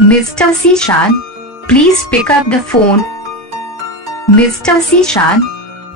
Mr. Sishan, please pick up the phone. Mr. Sishan,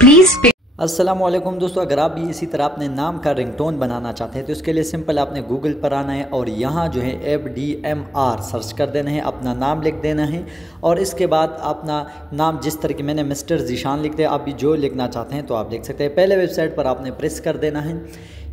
please pick वालेकुम दोस्तों अगर आप भी इसी तरह अपने नाम का रिंगटोन बनाना चाहते हैं तो इसके लिए सिंपल आपने गूगल पर आना है और यहाँ जो है F D M R search कर देना है अपना नाम लिख देना है और इसके बाद अपना नाम जिस तरह की मैंने मिस्टर जीशान लिख दिया आप भी जो लिखना चाहते हैं तो आप लिख सकते हैं पहले वेबसाइट पर आपने प्रेस कर देना है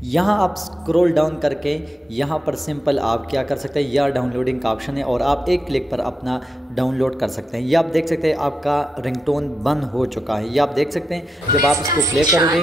यहाँ आप स्क्रॉल डाउन करके यहाँ पर सिंपल आप क्या कर सकते हैं? यह डाउनलोडिंग का ऑप्शन है और आप एक क्लिक पर अपना डाउनलोड कर सकते हैं। ये आप देख सकते हैं आपका रिंगटोन बंद हो चुका है। ये आप देख सकते हैं जब आप इसको प्ले करोगे.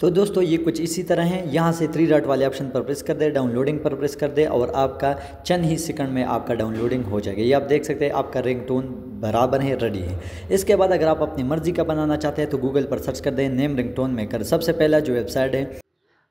तो दोस्तों ये कुछ इसी तरह है। यहाँ से थ्री डॉट वाले ऑप्शन पर प्रेस कर दे डाउनलोडिंग पर प्रेस कर दे और आपका चंद ही सेकंड में आपका डाउनलोडिंग हो जाएगा। ये आप देख सकते हैं आपका रिंगटोन बराबर है रेडी है। इसके बाद अगर आप अपनी मर्ज़ी का बनाना चाहते हैं तो गूगल पर सर्च कर दें नेम रिंगटोन मेकर सबसे पहला जो वेबसाइट है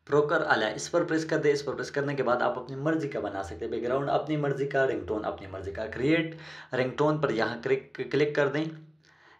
प्रोकर आला, इस पर प्रेस कर दे। इस पर प्रेस करने के बाद आप अपनी मर्ज़ी का बना सकते हैं। बैकग्राउंड अपनी मर्ज़ी का रिंगटोन अपनी मर्ज़ी का क्रिएट रिंगटोन पर यहाँ क्लिक कर दें।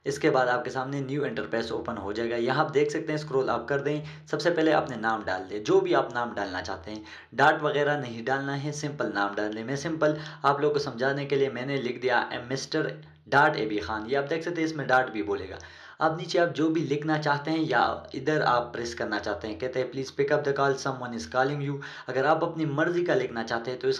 इसके बाद आपके सामने न्यू इंटरफेस ओपन हो जाएगा। यहाँ आप देख सकते हैं स्क्रॉल आप कर दें। सबसे पहले आपने नाम डाल दें। जो भी आप नाम डालना चाहते हैं डाट वगैरह नहीं डालना है सिंपल नाम डाल दें मैं। सिंपल आप लोग को समझाने के लिए मैंने लिख दिया M Mr dot A B Khan ये आप देख सकते हैं इसमें डाट भी बोलेगा। अब नीचे आप जो भी लिखना चाहते हैं या इधर आप प्रेस करना चाहते हैं कहते हैं please pick up the call someone is calling you अगर आप अपनी मर्ज़ी का लिखना चाहते हैं तो इस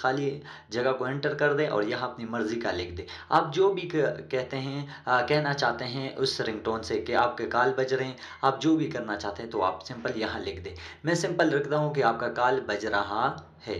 खाली जगह को एंटर कर दें और यहाँ अपनी मर्ज़ी का लिख दें। आप जो भी कहते हैं आ, कहना चाहते हैं उस रिंगटोन से कि आपके कॉल बज रहे हैं आप जो भी करना चाहते हैं तो आप सिंपल यहाँ लिख दें। मैं सिंपल रखता हूँ कि आपका कॉल बज रहा है।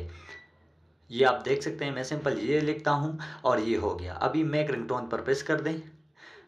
ये आप देख सकते हैं, मैं सिंपल ये लिखता हूँ और ये हो गया। अभी मैक रिंगटोन पर प्रेस कर दें।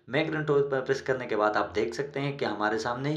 मैक रिंगटोन पर प्रेस करने के बाद आप देख सकते हैं कि हमारे सामने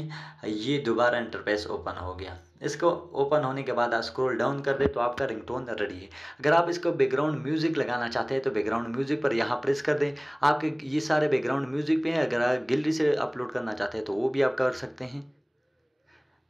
ये दोबारा इंटरफेस ओपन हो गया। इसको ओपन होने के बाद आप स्क्रॉल डाउन कर दे तो आपका रिंगटोन रेडी है। अगर आप इसको बैकग्राउंड म्यूज़िक लगाना चाहते हैं तो बैकग्राउंड म्यूज़िक पर यहाँ प्रेस कर दें। आपके ये सारे बैकग्राउंड म्यूज़िक पे हैं, अगर आप गैलरी से अपलोड करना चाहते हैं तो वो भी आप कर सकते हैं।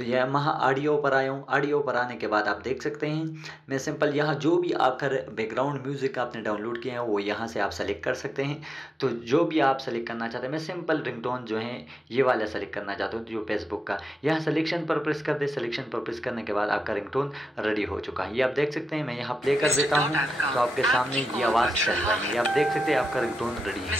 तो यह वहाँ ऑडियो पर आया हूँ। ऑडियो पर आने के बाद आप देख सकते हैं। मैं सिंपल यहाँ जो भी आपका बैकग्राउंड म्यूज़िक आपने डाउनलोड किया है, वो यहाँ से आप सेलेक्ट कर सकते हैं। तो जो भी आप सेलेक्ट करना चाहते हैं, मैं सिंपल रिंगटोन जो है, ये वाला सेलेक्ट करना चाहता हूँ, जो फेसबुक का। यहाँ सलेक्शन पर प्रेस कर दे। सलेक्शन पर प्रेस करने के बाद आपका रिंगटोन रेडी हो चुका है। ये आप देख सकते हैं, मैं यहाँ प्ले कर देता हूँ। तो आपके सामने ये आवाज़ चल रही है। ये आप देख सकते हैं, आपका रिंगटोन रेडी है।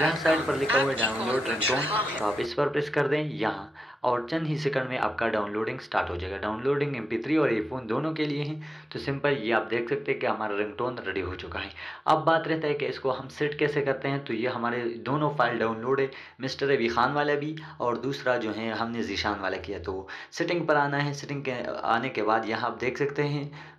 यहाँ साइड पर लिखा हुआ है डाउनलोड रिंगटोन तो आप इस पर प्रेस कर दें। यहाँ और चंद ही सेकंड में आपका डाउनलोडिंग स्टार्ट हो जाएगा। डाउनलोडिंग एम और ए दोनों के लिए हैं। तो सिंपल ये आप देख सकते हैं कि हमारा रिंगटोन रेडी हो चुका है। अब बात रहता है कि इसको हम सेट कैसे करते हैं? तो ये हमारे दोनों फ़ाइल डाउनलोड है, मिस्टर अबी खान वाला भी और दूसरा जो है, हमने जीशान वाला किया। तो सेटिंग पर आना है। सेटिंग के, आने के बाद यहाँ आप देख सकते हैं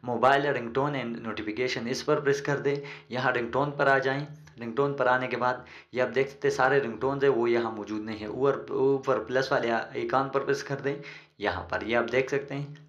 मोबाइल रिंगटोन एंड नोटिफिकेशन इस पर प्रेस कर दें। यहाँ रिंगटोन पर आ जाएँ। रिंगटोन पर आने के बाद, ये आप देख सकते सारे रिंगटोन्स है, वो यहाँ मौजूद नहीं है। ऊपर ऊपर प्लस वाले आइकान पर प्रेस कर दें, यहाँ पर ये आप देख सकते हैं।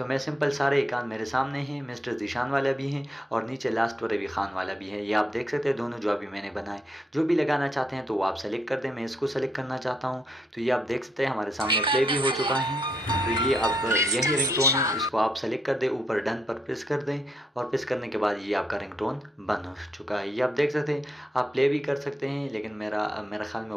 तो मैं सिंपल सारे इकान मेरे सामने हैं, मिस्टर जीशान वाला भी हैं और नीचे लास्ट पर रवि खान वाला भी है। ये आप देख सकते हैं, दोनों जो अभी मैंने बनाए, जो भी लगाना चाहते हैं तो वो आप सेलेक्ट कर दें, मैं इसको सेलेक्ट करना चाहता हूँ। तो ये आप देख सकते हैं, हमारे सामने प्ले भी हो चुका है। तो ये अब यही रिंगटोन है, इसको आप सेलेक्ट कर दें, ऊपर डन पर प्रेस कर दें और प्रेस करने के बाद ये आपका रिंगटोन बंद हो चुका है। ये आप देख सकते हैं, आप प्ले भी कर सकते हैं, लेकिन मेरा मेरा ख्याल में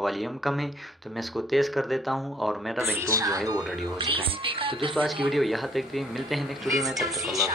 वॉलीम कम है। तो मैं इसको तेज़ कर देता हूँ और मेरा रिंगटोन जो है वो रेडी हो चुका है। तो दोस्तों, आज की वीडियो यहाँ तक थी। मिलते हैं नेक्स्ट वीडियो में तब तक अल्लाह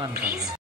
हाफिज़।